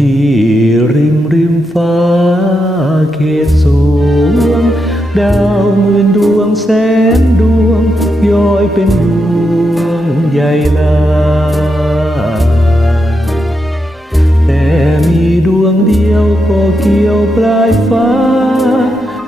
ที่ริมริมฟ้าเขตสวง ดาวหมื่นดวงแสนดวง ย้อยเป็นดวงใหญ่ลา แต่มีดวงเดียวก็เกี่ยวปลายฟ้า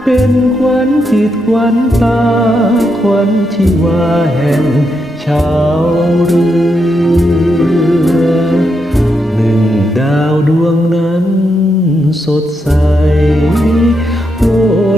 เป็นขวัญจิตขวัญตา ขวัญชีวาแห่งชาวเรือ ดวดวงนั้นสดใสโล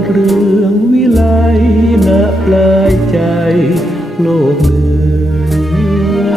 ดเรืองวิไลณปลายใจ โลกเหนือ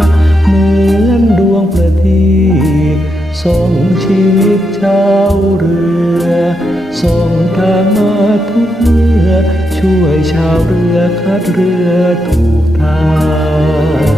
เหมือนดวงประทีปส่องชีวิตชาวเรือส่องทางมาทุกเมื่อ ช่วยชาวเรือคัดเรือถูกทาง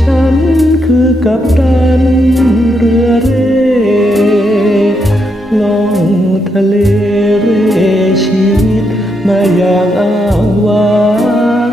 ฉันคือกัปตัน ทะเลเร่ชีวิตมาอย่างอ้างว้าง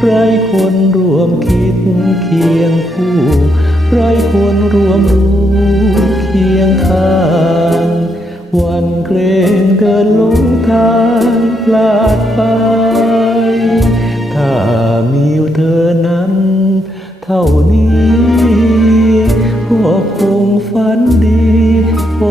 ไรคนรวมคิดเคียงคู่ไรคนรวมรู้เคียงข้างวันเกรงเดินลงทางพลาดไป ถ้ามีเธอนั้น เท่านี้ก็คงฝันดี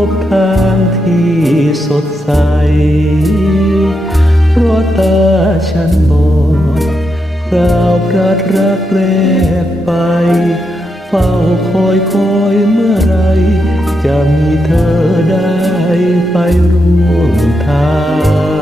บทางที่สดใส เพราะตาฉันบอดราวพลัดรักแรกไป เฝ้าคอยคอยเมื่อไร จะมีเธอได้ไปร่วมทาง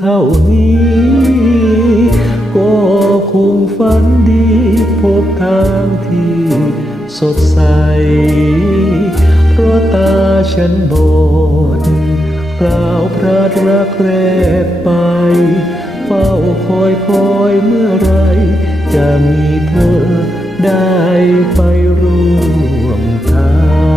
เท่านี้ ก็คงฝันดีพบทางที่สดใส เพราะตาฉันบอดเปล่าพระรักแรกไป เฝ้าคอยคอยเมื่อไร จะมีเธอได้ไป